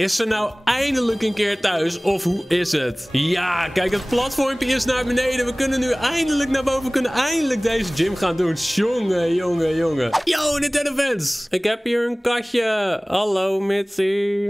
Is ze nou eindelijk een keer thuis? Of hoe is het? Ja, kijk, het platformpje is naar beneden. We kunnen nu eindelijk naar boven. We kunnen eindelijk deze gym gaan doen. Jongen, jongen, jongen. Yo, Nintendo fans. Ik heb hier een katje. Hallo, Mitzi.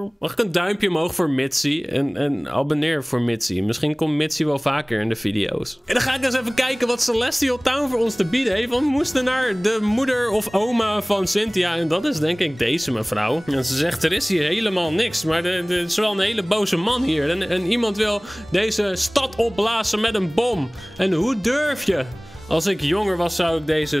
Mag ik een duimpje omhoog voor Mitzi? En, en abonneer voor Mitzi. Misschien komt Mitzi wel vaker in de video's. En dan ga ik eens even kijken wat Celestial Town voor ons te bieden heeft. Want we moesten naar de moeder of oma van Cynthia. En dat is denk ik deze mevrouw. En ze zegt, er is hier helemaal niks. Maar er is wel een hele boze man hier. En, en iemand wil deze stad opblazen met een bom. En hoe durf je? Als ik jonger was, zou ik deze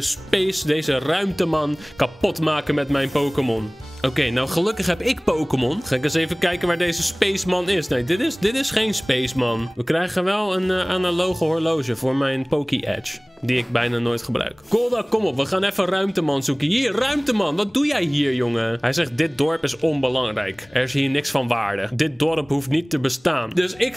space, deze ruimteman kapot maken met mijn Pokémon. Oké, nou gelukkig heb ik Pokémon. Ga ik eens even kijken waar deze Spaceman is. Nee, dit is, dit is geen Spaceman. We krijgen wel een uh, analoge horloge voor mijn Poké Edge. Die ik bijna nooit gebruik. Golda, kom op. We gaan even ruimteman zoeken. Hier, ruimteman. Wat doe jij hier, jongen? Hij zegt, dit dorp is onbelangrijk. Er is hier niks van waarde. Dit dorp hoeft niet te bestaan. Dus ik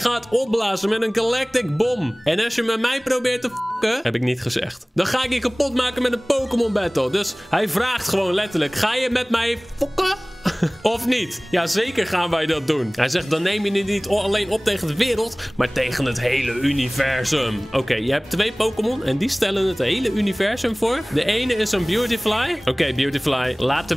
ga het opblazen met een galactic bom. En als je met mij probeert te f***en, heb ik niet gezegd. Dan ga ik je kapot maken met een Pokémon battle. Dus hij vraagt gewoon letterlijk, ga je met mij fokken? of niet? Ja, zeker gaan wij dat doen. Hij zegt, dan neem je het niet alleen op tegen de wereld, maar tegen het hele universum. Oké, je hebt twee Pokémon en die stellen het hele universum voor. De ene is een Beautyfly. Oké, Beautyfly, laten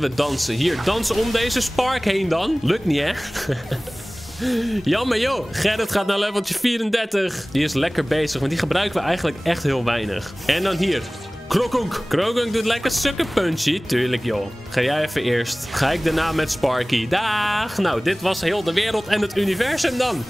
we dansen. Hier, dansen om deze Spark heen dan. Lukt niet, hè? Jammer joh, Gerrit gaat naar leveltje 34. Die is lekker bezig, want die gebruiken we eigenlijk echt heel weinig. En dan hier, Krokunk. Krokunk doet lekker sucker punchy. Tuurlijk, joh. Ga jij even eerst. Ga ik daarna met Sparky. Dag. Nou, dit was heel de wereld en het universum dan.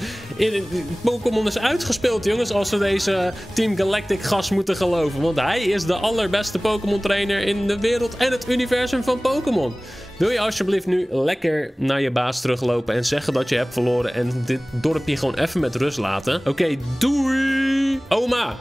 Pokémon is uitgespeeld, jongens. Als we deze Team Galactic gas moeten geloven. Want hij is de allerbeste Pokémon trainer in de wereld en het universum van Pokémon. Wil je alsjeblieft nu lekker naar je baas teruglopen en zeggen dat je hebt verloren en dit dorpje gewoon even met rust laten? Oké, doei! Oma,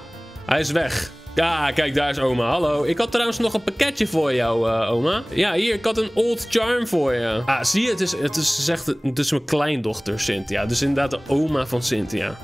hij is weg. Ja, kijk, daar is oma. Hallo. Ik had trouwens nog een pakketje voor jou, uh, oma. Ja, hier, ik had een old charm voor je. Ah, zie je, het is, het is, zegt, het is mijn kleindochter Cynthia. Dus inderdaad de oma van Cynthia.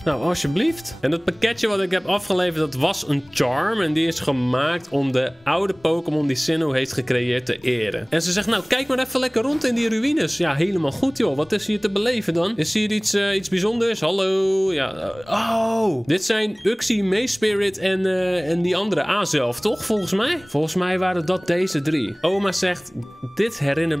Nou, alsjeblieft. En dat pakketje wat ik heb afgeleverd, dat was een charm. En die is gemaakt om de oude Pokémon die Sinnoh heeft gecreëerd te eren. En ze zegt, nou, kijk maar even lekker rond in die ruïnes. Ja, helemaal goed, joh. Wat is hier te beleven dan? Is hier iets, uh, iets bijzonders? Hallo? Ja, uh, oh! Dit zijn Uxie, Mayspirit en, uh, en die andere A-zelf, toch? Volgens mij? Volgens mij waren dat deze drie. Oma zegt, dit herinnert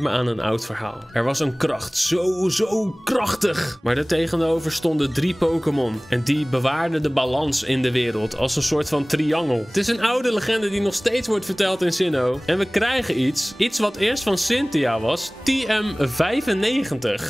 me aan een oud verhaal. Er was een kracht, zo, zo krachtig. Maar er tegenover stonden drie Pokémon. En die bewaarde de balans in de wereld als een soort van triangel. Het is een oude legende die nog steeds wordt verteld in Sinnoh. En we krijgen iets. Iets wat eerst van Cynthia was. TM95.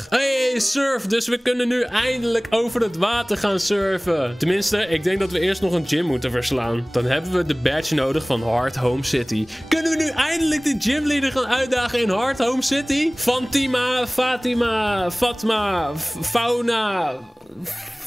Hey, surf. Dus we kunnen nu eindelijk over het water gaan surfen. Tenminste, ik denk dat we eerst nog een gym moeten verslaan. Dan hebben we de badge nodig van Hard Home City. Kunnen we nu eindelijk de gymleader gaan uitdagen in Hard Home City? Fantima, Fatima, Fatma, Fauna...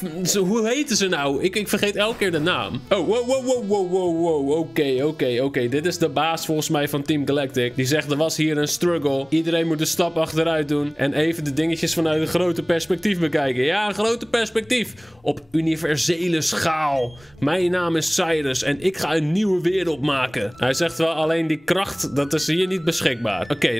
Zo, hoe heten ze nou? Ik, ik vergeet elke keer de naam. Oh, wow, wow, wow, wow, wow, wow. Oké, oké, oké. Dit is de baas volgens mij van Team Galactic. Die zegt, er was hier een struggle. Iedereen moet een stap achteruit doen. En even de dingetjes vanuit een grote perspectief bekijken. Ja, een grote perspectief. Op universele schaal. Mijn naam is Cyrus en ik ga een nieuwe wereld maken. Hij zegt wel alleen die kracht, dat is hier niet beschikbaar. Oké,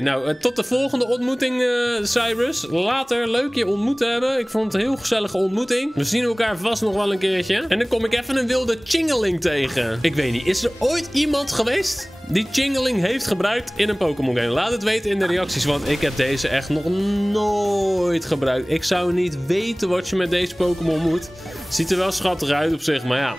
nou, tot de volgende ontmoeting, uh, Cyrus. Later, leuk je ontmoet te hebben. Ik vond het een heel gezellige ontmoeting. Zien elkaar vast nog wel een keertje. En dan kom ik even een wilde Chingeling tegen. Ik weet niet, is er ooit iemand geweest die Chingeling heeft gebruikt in een Pokémon game? Laat het weten in de reacties, want ik heb deze echt nog nooit gebruikt. Ik zou niet weten wat je met deze Pokémon moet. Ziet er wel schattig uit op zich, maar ja...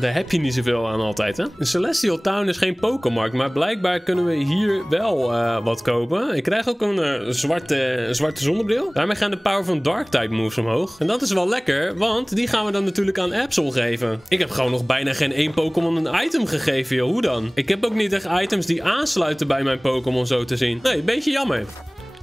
Daar heb je niet zoveel aan altijd, hè? Celestial Town is geen Pokémarkt, maar blijkbaar kunnen we hier wel uh, wat kopen. Ik krijg ook een uh, zwarte, zwarte zonnebril. Daarmee gaan de power van Dark-type moves omhoog. En dat is wel lekker, want die gaan we dan natuurlijk aan Absol geven. Ik heb gewoon nog bijna geen één Pokémon een item gegeven, joh. Hoe dan? Ik heb ook niet echt items die aansluiten bij mijn Pokémon zo te zien. Nee, een beetje jammer.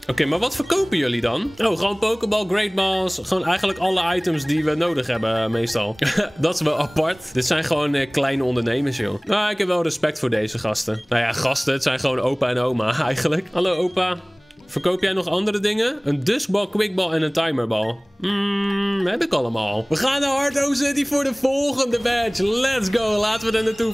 Oké, maar wat verkopen jullie dan? Oh, gewoon Pokéball, Great Balls. Gewoon eigenlijk alle items die we nodig hebben eh, meestal. dat is wel apart. Dit zijn gewoon uh, kleine ondernemers, joh. Nou, ik heb wel respect voor deze gasten. Nou ja, gasten, het zijn gewoon opa en oma eigenlijk. Hallo opa. Verkoop jij nog andere dingen? Een duskbal, quickbal en een timerbal. Hmm, heb ik allemaal. We gaan naar Hardo City voor de volgende badge. Let's go. Laten we er naartoe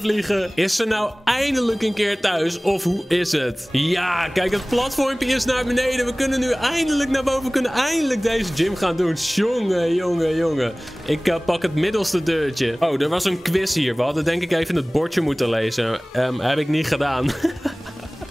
vliegen. Is ze nou eindelijk een keer thuis? Of hoe is het? Ja, kijk, het platformpje is naar beneden. We kunnen nu eindelijk naar boven. We kunnen eindelijk deze gym gaan doen. Jongen, jongen, jongen. Ik uh, pak het middelste deurtje. Oh, er was een quiz hier. We hadden denk ik even het bordje moeten lezen. Um, heb ik niet gedaan.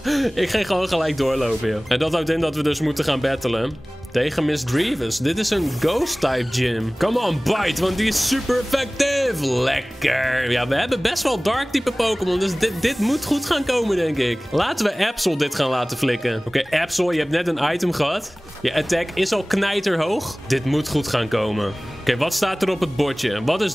ik ging gewoon gelijk doorlopen, joh. En dat houdt in dat we dus moeten gaan battlen. Tegen Miss Drevis. Dit is een Ghost-type gym. Come on, bite, want die is super effectief. Lekker. Ja, we hebben best wel Dark-type Pokémon, dus dit, dit moet goed gaan komen, denk ik. Laten we Absol dit gaan laten flikken. Oké, Absol, je hebt net een item gehad. Je attack is al knijterhoog. Dit moet goed gaan komen. Oké, wat staat er op het bordje? Wat is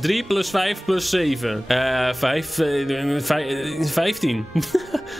3 plus 5 plus 7? Eh, uh, 5, uh, 15.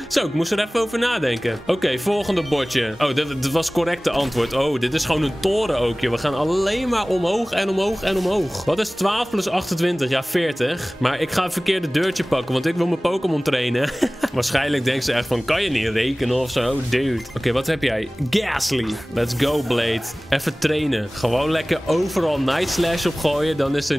Zo, ik moest er even over nadenken. Oké, volgende bordje. Oh, dit was correcte antwoord. Oh, dit is gewoon een toren ook, joh. We gaan alleen maar omhoog en omhoog en omhoog. Wat is 12 plus 28? Ja, 40. Maar ik ga een verkeerde deurtje pakken, want ik wil mijn Pokémon trainen. Waarschijnlijk denken ze echt van, kan je niet rekenen of zo? Dude. Oké, wat heb jij? Ghastly. Let's go, Blade. Even trainen. Gewoon lekker overal Night Slash op gooien, dan is er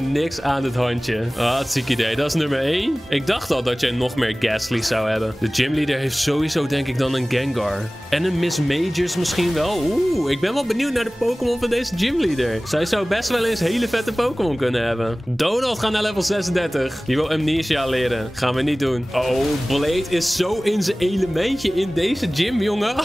niks aan het handje. Ah, het ziek idee. Dat is nummer 1. Ik dacht al dat jij nog meer Ghastly zou hebben. De gymleader heeft sowieso denk ik dan een Gengar. En een Miss Majors misschien wel. Oeh, ik ben wel benieuwd naar de Pokémon van deze gymleader. Zij zou best wel eens hele vette Pokémon kunnen hebben. Donald gaat naar level 36. Die wil Amnesia leren. Gaan we niet doen. Oh, Blade is zo in zijn elementje in deze gym, jongen.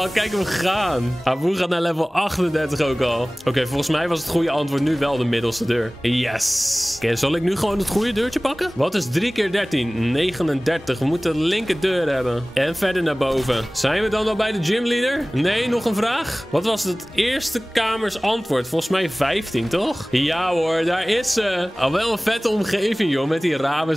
Oh, kijk hem gaan. Abu gaat naar level 38 ook al. Oké, volgens mij was het goede antwoord nu wel de middelste deur. Yes. Oké, zal ik nu gewoon het goede deurtje pakken? Wat is 3 keer 13? 39. We moeten de linker deur hebben. En verder naar boven. Zijn we dan al bij de gymleader? Nee, nog een vraag? Wat was het eerste kamers antwoord? Volgens mij 15, toch? Ja hoor, daar is ze. Al wel een vette omgeving, joh. Met die ramen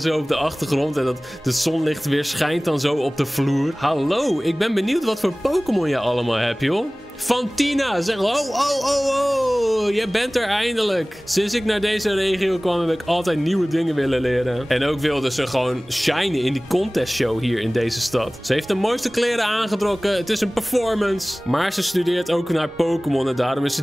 zo op de achtergrond. En dat de zonlicht weer schijnt dan zo op de vloer. Hallo, ik ben benieuwd wat voor Pokémon je allemaal hebt, joh. Fantina zegt, oh, oh, oh, oh, je bent er eindelijk. Sinds ik naar deze regio kwam, heb ik altijd nieuwe dingen willen leren. En ook wilde ze gewoon shinen in die contest show hier in deze stad. Ze heeft de mooiste kleren aangetrokken, het is een performance. Maar ze studeert ook naar Pokémon en daarom is ze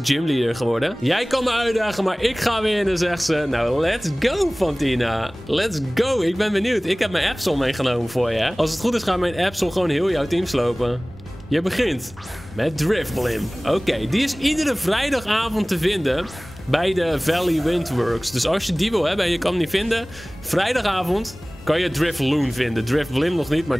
gymleader geworden. Jij kan me uitdagen, maar ik ga winnen, zegt ze. Nou, let's go, Fantina. Let's go, ik ben benieuwd. Ik heb mijn Absol meegenomen voor je. Als het goed is, gaat mijn Absol gewoon heel jouw team slopen. Je begint met Driftblim. Oké, die is iedere vrijdagavond te vinden bij de Valley Windworks. Dus als je die wil hebben en je kan hem niet vinden, vrijdagavond kan je Driftloon vinden. Driftblim nog niet, maar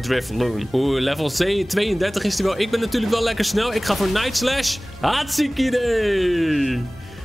Driftloon. Oeh, level 32 is die wel. Ik ben natuurlijk wel lekker snel. Ik ga voor Night Slash. Hartstikke idee.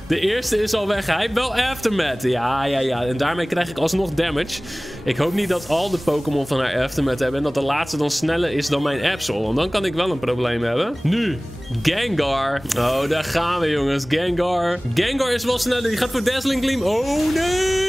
De eerste is al weg. Hij heeft wel Aftermath. Ja, ja, ja. En daarmee krijg ik alsnog damage. Ik hoop niet dat al de Pokémon van haar Aftermath hebben. En dat de laatste dan sneller is dan mijn Absol. Want dan kan ik wel een probleem hebben. Nu, Gengar. Oh, daar gaan we, jongens. Gengar. Gengar is wel sneller. Die gaat voor Dazzling Gleam. Oh, nee.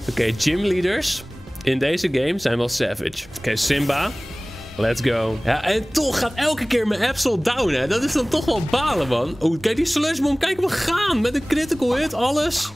Oké, okay, gymleaders in deze game zijn wel savage. Oké, Simba. Let's go. Ja, en toch gaat elke keer mijn Absol down, hè. Dat is dan toch wel balen, man. Oh, kijk die Slushbomb. Kijk hem gaan. Met een critical hit, alles.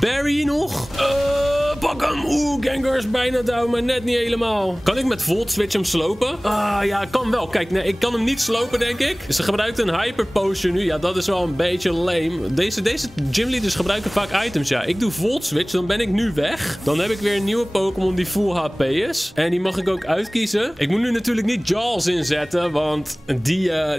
Barry nog. Uh, pak hem. Oeh, is bijna down, maar net niet helemaal. Kan ik met Volt Switch hem slopen? Ah, ja, kan wel. Kijk, nee, ik kan hem niet slopen, denk ik. Ze gebruikt een Hyper Potion nu. Ja, dat is wel een beetje lame. Deze, deze gymleaders gebruiken vaak items, ja. Ik doe Volt Switch, dan ben ik nu weg. Dan heb ik weer een nieuwe Pokémon die full HP is. En die mag ik ook uitkiezen. Ik moet nu natuurlijk niet Jaws inzetten, want die, uh,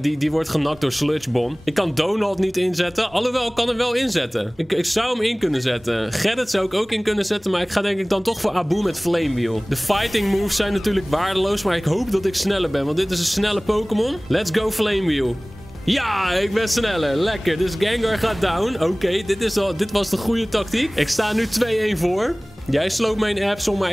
die, die wordt genakt door Sludge Bomb. Ik kan Donald niet inzetten. Alhoewel, ik kan hem wel inzetten. Ik, ik zou hem in kunnen zetten zetten. Gerrit zou ik ook in kunnen zetten, maar ik ga denk ik dan toch voor Abu met Flame Wheel. De fighting moves zijn natuurlijk waardeloos, maar ik hoop dat ik sneller ben, want dit is een snelle Pokémon. Let's go Flame Wheel. Ja, ik ben sneller. Lekker. Dus Gengar gaat down. Oké, dit dit, dit was de goede tactiek. Ik sta nu 2-1 voor. Jij sloopt mijn Absol, maar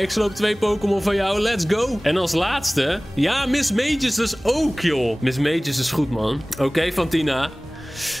ik sloop twee Pokémon van jou. Let's go. En als laatste... Ja, Miss Mages dus ook, joh. Miss Mages is goed, man. Oké, Fantina.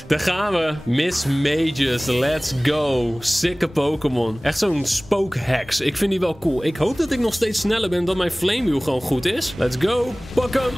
Daar gaan we. Miss Mages, let's go. Sikke Pokémon. Echt zo'n spookhex. Ik vind die wel cool. Ik hoop dat ik nog steeds sneller ben, dat mijn Flame Wheel gewoon goed is. Let's go. Pak hem.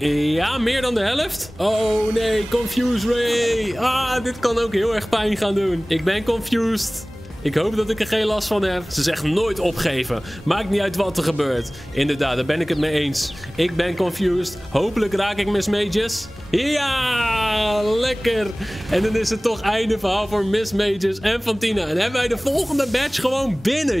Ja, meer dan de helft. Oh nee, Confuse Ray. Ah, dit kan ook heel erg pijn gaan doen. Ik ben confused. Ik hoop dat ik er geen last van heb. Ze zegt nooit opgeven. Maakt niet uit wat er gebeurt. Inderdaad, daar ben ik het mee eens. Ik ben confused. Hopelijk raak ik Miss Mages. Ja, lekker. En dan is het toch einde verhaal voor Miss Mages en Fantina. En hebben wij de volgende badge gewoon binnen,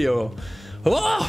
joh. Oh,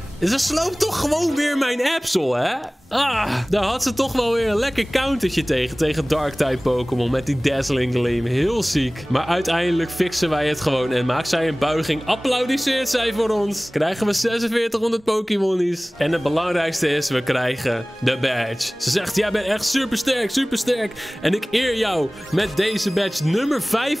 ze sloopt toch gewoon weer mijn Absol, hè? Ah, daar had ze toch wel weer een lekker countertje tegen. Tegen Dark-type Pokémon met die Dazzling Gleam. Heel ziek. Maar uiteindelijk fixen wij het gewoon. En maakt zij een buiging. Applaudisseert zij voor ons. Krijgen we 4600 Pokémonies. En het belangrijkste is, we krijgen de badge. Ze zegt, jij bent echt super sterk, super sterk. En ik eer jou met deze badge nummer 5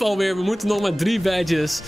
alweer. We moeten nog maar drie badges.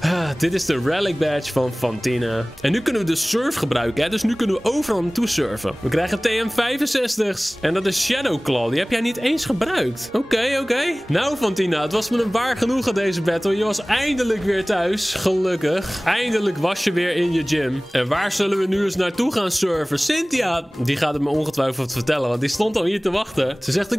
Ah, dit is de relic badge van Fantina. En nu kunnen we de surf gebruiken, hè? dus nu kunnen we overal naartoe surfen. We krijgen TM65's. En dat is Shadow Claw. Die heb jij niet eens gebruikt. Oké, oké. Nou, Fantina, het was me een waar genoegen deze battle. Je was eindelijk weer thuis. Gelukkig. Eindelijk was je weer in je gym. En waar zullen we nu eens naartoe gaan surfen? Cynthia, die gaat het me ongetwijfeld vertellen, want die stond al hier te wachten. Ze zegt, ik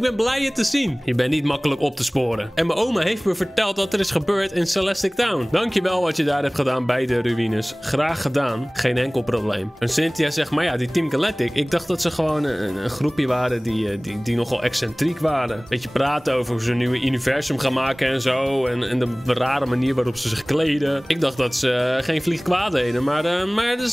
ben blij je te zien. Je bent niet makkelijk op te sporen. En mijn oma heeft me verteld wat er is gebeurd in Celestic Town. Dankjewel wat je daar hebt gedaan bij de ruïnes. Graag gedaan. Geen enkel probleem. En Cynthia zegt, maar ja, die Team Galactic. Ik dacht dat ze gewoon een, groepje waren die, eh, die, die nogal excentriek waren. Beetje praten over ze een nieuwe universum gaan maken en zo. En, en de rare manier waarop ze zich kleden. Ik dacht dat ze eh, geen vlieg kwaad deden. Maar, uh, maar dus,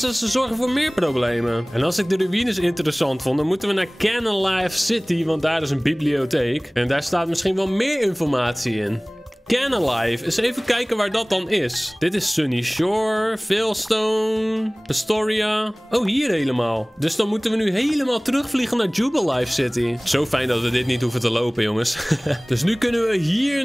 ze zorgen voor meer problemen. En als ik de ruïnes interessant vond, dan moeten we naar Canon Life City. Want daar is een bibliotheek. En daar staat misschien wel meer informatie in. Canalive. Eens even kijken waar dat dan is. Dit is Sunny Shore, Veilstone, Astoria. Oh, hier helemaal. Dus dan moeten we nu helemaal terugvliegen naar Jubilife City. Zo fijn dat we dit niet hoeven te lopen, jongens. dus nu kunnen we hier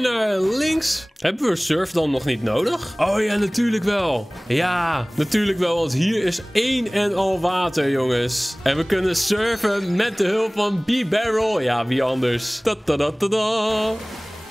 naar links. Hebben we surf dan nog niet nodig? Oh ja, natuurlijk wel. Ja, natuurlijk wel, want hier is één en al water, jongens. En we kunnen surfen met de hulp van B-Barrel. Ja, wie anders? -ta.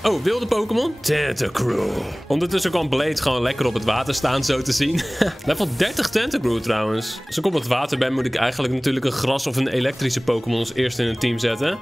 Oh, wilde Pokémon? Tentacruel. Ondertussen kan Blade gewoon lekker op het water staan, zo te zien. Level 30 Tentacruel trouwens. Als ik op het water ben, moet ik eigenlijk natuurlijk een gras of een elektrische Pokémon als eerste in een team zetten.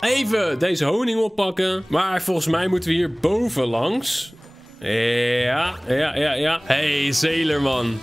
Even deze honing oppakken. Maar volgens mij moeten we hier boven langs. Ja, ja, ja, ja. Hey, Zeelerman.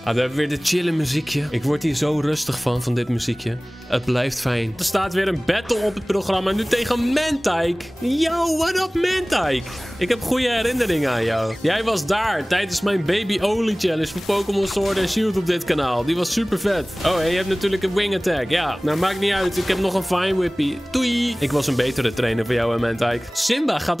Ah, dan hebben we weer de chille muziekje. Ik word hier zo rustig van, van dit muziekje. Het blijft fijn. Er staat weer een battle op het programma. Nu tegen Mentike. Yo, what up Mentike? Ik heb goede herinneringen aan jou. Jij was daar tijdens mijn Baby Only Challenge voor Pokémon Sword en Shield op dit kanaal. Die was super vet. Oh, en je hebt natuurlijk een Wing Attack. Ja, nou maakt niet uit. Ik heb nog een Fine Whippy. Doei. Ik was een betere trainer voor jou en Mentike. Simba gaat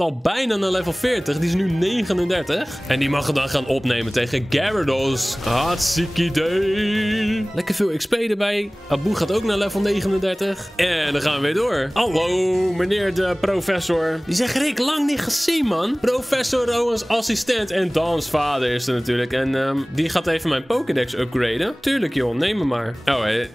al bijna naar level 40. Die is nu 39. En die mag dan gaan opnemen tegen Gyarados. Hartstikke idee. Lekker veel XP erbij. Abu gaat ook naar level 39. En dan gaan we weer door. Hallo, meneer de professor. Die zegt Rick, lang niet gezien, man. Professor Rowan's assistent en Dans vader is er natuurlijk. En um, die gaat even mijn Pokédex upgraden. Tuurlijk, joh, neem me maar. Oh, hé.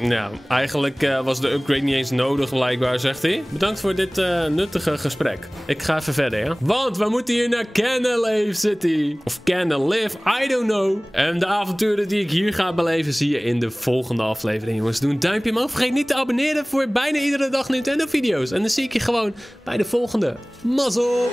Nou, eigenlijk uh, was de upgrade niet eens nodig, blijkbaar, zegt hij. Bedankt voor dit uh, nuttige gesprek. Ik ga even verder, ja. Want we moeten hier naar Canalave City. Of Canalive, I don't know. En de avonturen die ik hier ga beleven, zie je in de volgende aflevering, jongens. Doe een duimpje omhoog vergeet niet te abonneren voor bijna iedere dag Nintendo video's. En dan zie ik je gewoon bij de volgende. Mazzel!